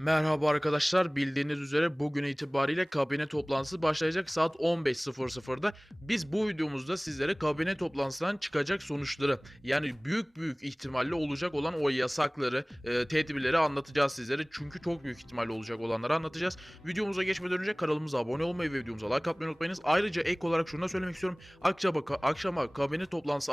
Merhaba arkadaşlar. Bildiğiniz üzere bugün itibariyle kabine toplantısı başlayacak saat 15.00'da. Biz bu videomuzda sizlere kabine toplantısından çıkacak sonuçları yani büyük büyük ihtimalle olacak olan o yasakları, e, tedbirleri anlatacağız sizlere. Çünkü çok büyük ihtimalle olacak olanları anlatacağız. Videomuza geçmeden önce kanalımıza abone olmayı ve videomuza like atmayı unutmayınız. Ayrıca ek olarak şunu da söylemek istiyorum. Akşama, akşama kabine toplantısı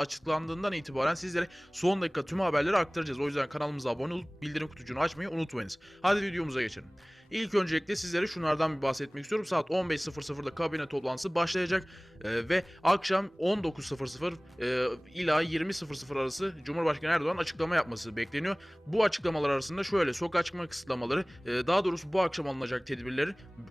açıklandığından itibaren sizlere son dakika tüm haberleri aktaracağız. O yüzden kanalımıza abone olup bildirim kutucuğunu açmayı unutmayınız. Hadi videomuza geçelim. İlk öncelikle sizlere şunlardan bir bahsetmek istiyorum. Saat 15.00'da kabine toplantısı başlayacak Ee, ve akşam 19.00 e, ila 20.00 arası Cumhurbaşkanı Erdoğan açıklama yapması bekleniyor. Bu açıklamalar arasında şöyle sokağa çıkma kısıtlamaları, e, daha doğrusu bu akşam alınacak tedbirlerin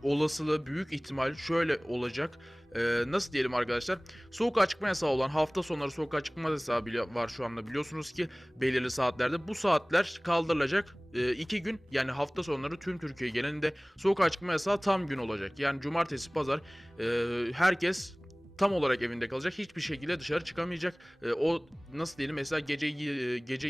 olasılığı büyük ihtimal şöyle olacak. Ee, nasıl diyelim arkadaşlar? Sokağa çıkma yasağı olan hafta sonları sokağa çıkma yasağı var şu anda biliyorsunuz ki belirli saatlerde. Bu saatler kaldırılacak. Ee, iki gün yani hafta sonları tüm Türkiye genelinde sokağa çıkma yasağı tam gün olacak. Yani cumartesi, pazar e, herkes tam olarak evinde kalacak. Hiçbir şekilde dışarı çıkamayacak. E, o nasıl diyelim mesela gece y- gece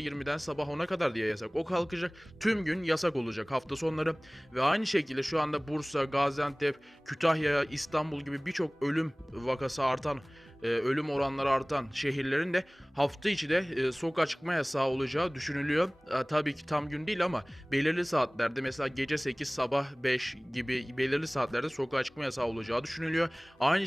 20'den sabah 10'a kadar diye yasak. O kalkacak. Tüm gün yasak olacak hafta sonları. Ve aynı şekilde şu anda Bursa, Gaziantep, Kütahya, İstanbul gibi birçok ölüm vakası artan e, ölüm oranları artan şehirlerin de hafta içi de e, sokağa çıkma yasağı olacağı düşünülüyor. E, tabii ki tam gün değil ama belirli saatlerde mesela gece 8 sabah 5 gibi belirli saatlerde sokağa çıkma yasağı olacağı düşünülüyor. Aynı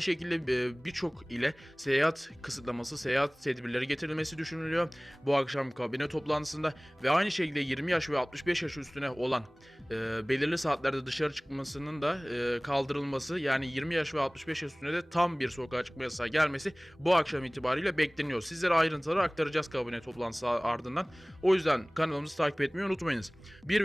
şekilde e, birçok ile seyahat kısıtlaması, seyahat tedbirleri getirilmesi düşünülüyor. Bu akşam kabine toplantısında ve aynı şekilde 20 yaş ve 65 yaş üstüne olan e, belirli saatlerde dışarı çıkmasının da e, kaldırılması yani 20 yaş ve 65 yaş üstüne de tam bir sokağa çıkma yasağı gelmesi bu akşam itibariyle bekleniyor. Sizlere ayrıntıları aktaracağız kabine toplantısı ardından. O yüzden kanalımızı takip etmeyi unutmayınız. Bir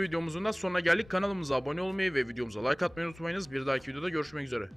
videomuzun da sonuna geldik. Kanalımıza abone olmayı ve videomuza like atmayı unutmayınız. Bir dahaki videoda görüşmek üzere.